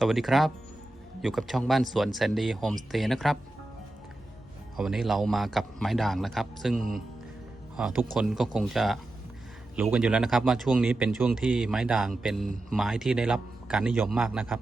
สวัสดีครับ อยู่กับช่องบ้านสวนแซนดี้โฮมสเตย์นะครับวันนี้เรามากับไม้ด่างนะครับ ซึ่งทุกคนก็คงจะรู้กันอยู่แล้วนะครับ ว่าช่วงนี้เป็นช่วงที่ไม้ด่างเป็นไม้ที่ได้รับการนิยมมากนะครับ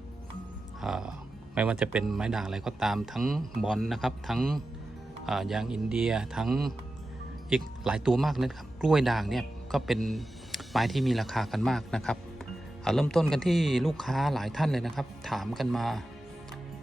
ไม่ว่าจะเป็นไม้ด่างอะไรก็ตามทั้งบอลนะครับ ทั้งยางอินเดียทั้งอีกหลายตัวมากนะครับกล้วยด่างเนี่ยก็เป็นไม้ที่มีราคากันมากนะครับ เริ่มต้นกันที่ลูกค้าหลายท่านเลยนะครับ ถามกันมา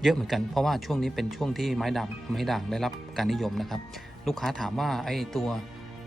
เยอะเหมือนกัน เพราะว่าช่วงนี้เป็นช่วงที่ไม้ด่างไม้ด่างได้รับการนิยมนะครับ ลูกค้าถามว่าไอ้ตัว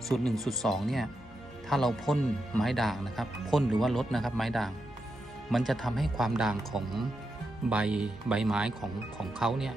สูตรหนึ่งสูตรสองเนี่ยถ้าเราพ่นไม้ด่างนะครับพ่นหรือว่าลดนะครับไม้ด่าง มันจะทำให้ความด่างของใบใบไม้ของของเขาเนี่ย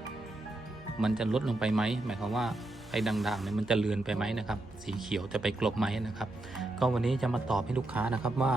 มันจะลดลงไปไหมหมายความว่าไอ้ด่างๆเนี่ยมันจะเลือนไปไหมนะครับ สีเขียวจะไปกลบไหมนะครับ ก็วันนี้จะมาตอบให้ลูกค้านะครับว่า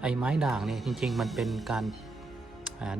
ไอ้ไม้ด่างเนี่ยจริง ๆ มันเป็นการ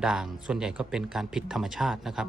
ด่างส่วนใหญ่ก็เป็นการผิดธรรมชาตินะครับ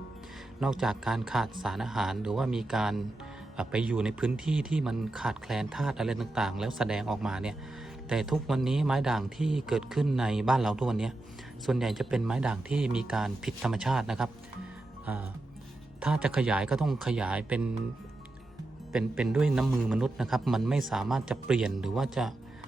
นอกจากการขาดสารอาหารหรือว่ามีการไปอยู่ในพื้นที่ที่มันขาดแคลนธาตุอะไรต่างๆ แล้วแสดงออกมาเนี่ยแต่ทุกวันนี้ไม้ด่างที่เกิดขึ้นในบ้านเราทุกวันนี้ส่วนใหญ่จะเป็นไม้ด่างที่มีการผิดธรรมชาตินะครับถ้าจะขยายก็ต้องขยายเป็นเป็นเป็นด้วยน้ำมือมนุษย์นะครับ มันไม่สามารถจะเปลี่ยนหรือว่าจะ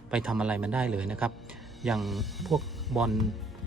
ไปทำอะไรมันได้เลยนะครับ อย่างพวกบอล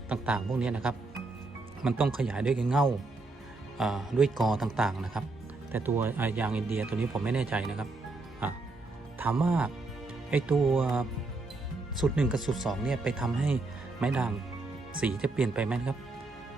ต่างๆ พวกนี้นะครับ มันต้องขยายด้วยเง่าด้วยกอต่างๆนะครับ แต่ตัวยางอินเดียตัวนี้ผมไม่แน่ใจนะครับถามว่าไอตัวสูตรหนึ่งกับสูตรสองเนี่ยไปทำให้ไม้ด่างสีจะเปลี่ยนไปไหมครับ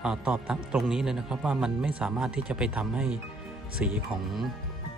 อตอบตรงนี้เลยนะครับว่ามันไม่สามารถที่จะไปทำให้สีของ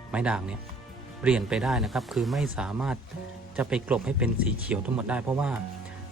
ไม้ด่างเนี่ยเปลี่ยนไปได้นะครับ คือไม่สามารถจะไปกลบให้เป็นสีเขียวทั้งหมดได้ เพราะว่า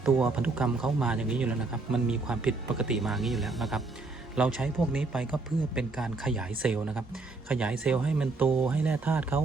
ตัวพันธุกรรมเขามาอย่างนี้อยู่แล้วนะครับ มันมีความผิดปกติมาอย่างนี้อยู่แล้วนะครับ เราใช้พวกนี้ไปก็เพื่อเป็นการขยายเซลล์นะครับ ขยายเซลล์ให้มันโตให้แร่ธาตุเขา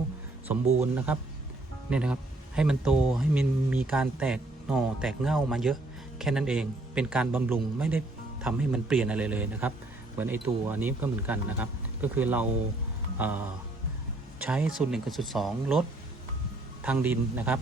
สมบูรณ์นะครับเนี่ยนะครับ ให้มันโตให้มันมีการแตกหน่อแตกเง่ามาเยอะแค่นั้นเอง เป็นการบำรุงไม่ได้ทำให้มันเปลี่ยนอะไรเลยนะครับ เหมือนไอตัวนี้ก็เหมือนกันนะครับ ก็คือเราเอ่อใช้สูตรหนึ่งกับสูตรสองลดทางดินนะครับ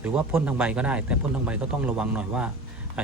หรือว่าพ่นทางใบก็ได้ แต่พ่นทางใบก็ต้องระวังหน่อยว่า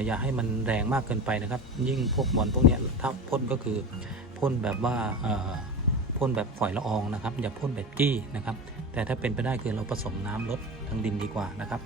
อย่าให้มันแรงมากเกินไปนะครับ ยิ่งพวกบอลพวกนี้ถ้าพ่นก็คือพ่นแบบว่าพ่นแบบฝอยละอองนะครับ อย่าพ่นแบบจี้นะครับ แต่ถ้าเป็นไปได้คือเราผสมน้ำลดทางดินดีกว่านะครับ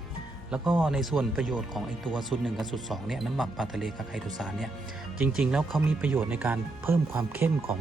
แล้วก็ในส่วนประโยชน์ของไอตัวสูตรหนึ่งกับสูตรสองเนี่ยน้ำหมักปลาทะเลกับไคโตซานเนี่ยจริง ๆ แล้วเขามีประโยชน์ในการเพิ่มความเข้มของ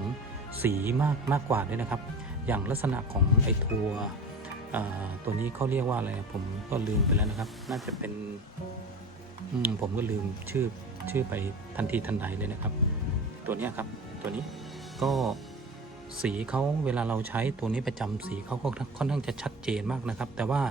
สีมากมากกว่าด้วยนะครับ อย่างลักษณะของไอตัว ตัวนี้เขาเรียกว่าอะไรผมก็ลืมไปแล้วนะครับ น่าจะเป็นมผมก็ลืมชื่อชื่อไปทันทีทันใดเลยนะครับ ตัวนี้ครับตัวนี้ก็สีเขาเวลาเราใช้ตัวนี้ประจำสีเขาก็ค่อนข้างจะชัดเจนมากนะครับ แต่ว่า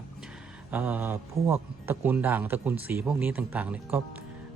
พวกตระกูลด่างตระกูลสีพวกนี้ต่างๆเนี่ยก็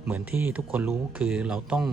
เหมือนที่ทุกคนรู้คือเราต้อง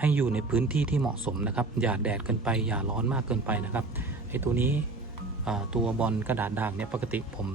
ให้อยู่ในพื้นที่ที่เหมาะสมนะครับ อย่าแดดเกินไป อย่าร้อนมากเกินไปนะครับไอ้ตัวนี้ ตัวบอลกระดาษด่างเนี่ยปกติผม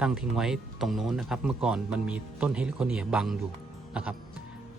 ตั้งทิ้งไว้ตรงโน้นนะครับ เมื่อก่อนมันมีต้นเฮลิโคเนียบังอยู่นะครับ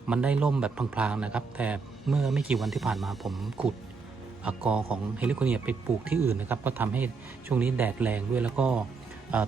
มันได้ล่มแบบพลางๆนะครับ แต่เมื่อไม่กี่วันที่ผ่านมาผมขุดอกอของเฮลิโคเนียไปปลูกที่อื่นนะครับ ก็ทำให้ช่วงนี้แดดแรงด้วยแล้วก็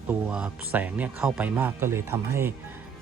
ตัวแสงเนี่ยเข้าไปมากก็เลยทำให้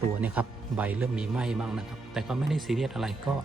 ตัวเนี่ยครับใบเริ่มมีไหม้บ้างนะครับ แต่ก็ไม่ได้ซีเรียสอะไรก็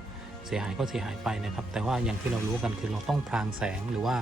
เสียหายก็เสียหายไปนะครับ แต่ว่าอย่างที่เรารู้กันคือเราต้องพรางแสงหรือว่า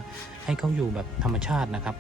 ให้เขาอยู่แบบธรรมชาตินะครับ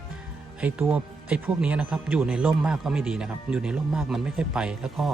ไอตัวไอพวกนี้นะครับอยู่ในร่มมากก็ไม่ดีนะครับ อยู่ในร่มมากมันไม่ค่อยไป แล้วก็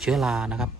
เชื้อรานะครับ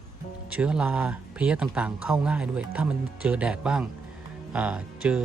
เชื้อราเพลี้ยต่างๆ เข้าง่ายด้วย ถ้ามันเจอแดดบ้างเจอ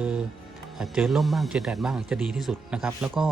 เจอร่มบ้างเจอแดดบ้างจะดีที่สุดนะครับ แล้วก็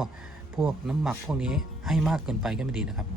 พวกน้ำหมักพวกนี้ให้มากเกินไปก็ไม่ดีนะครับ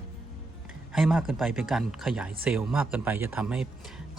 ให้มากเกินไปเป็นการขยายเซลล์มากเกินไปจะทำให้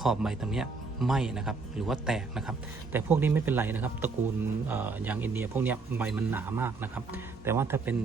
ขอบใบตรงเนี้ย ไหม้นะครับหรือว่าแตกนะครับ แต่พวกนี้ไม่เป็นไรนะครับ ตระกูลออย่างอินเดีย พวกนี้ใบมันหนามากนะครับ แต่ว่าถ้าเป็น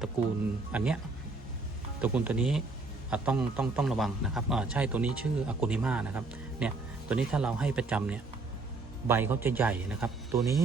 ตระกูลอันเนี้ยตระกูลตัวนี้ต้องต้องต้องระวังนะครับใช่ตัวนี้ชื่ออากูนิมานะครับเนี่ยตัวนี้ถ้าเราให้ประจำเนี่ยใบเขาจะใหญ่นะครับ ตัวนี้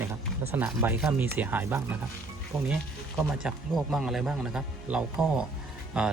นะครับลักษณะใบก็มีเสียหายบ้างนะครับ พวกนี้ก็มาจากโรคบ้างอะไรบ้างนะครับ เราก็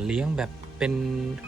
เลี้ยงแบบเป็น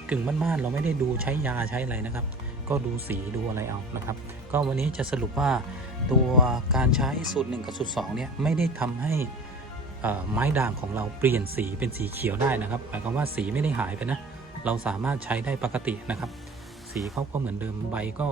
กึ่งบ้านๆเราไม่ได้ดูใช้ยาใช้อะไรนะครับ ก็ดูสีดูอะไรเอานะครับ ก็วันนี้จะสรุปว่าตัวการใช้สูตร 1 กับสูตร2เนี่ยไม่ได้ทำให้ไม้ด่างของเราเปลี่ยนสีเป็นสีเขียวได้นะครับหมายความว่าสีไม่ได้หายไปนะ เราสามารถใช้ได้ปกตินะครับ สีเขาก็เหมือนเดิมใบก็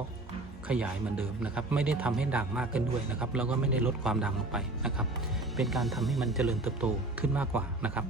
ขยายเหมือนเดิมนะครับ ไม่ได้ทำให้ด่างมากขึ้นด้วยนะครับ แล้วก็ไม่ได้ลดความด่างลงไปนะครับ เป็นการทำให้มันเจริญเติบโตขึ้นมากกว่านะครับ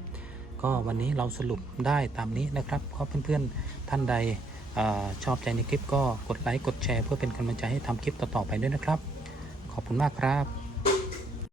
ก็วันนี้เราสรุปได้ตามนี้นะครับก็เพื่อนๆท่านใด ชอบใจในคลิปก็กดไลค์กดแชร์เพื่อเป็นกำลังใจให้ทำคลิปต่อๆไปด้วยนะครับ ขอบคุณมากครับ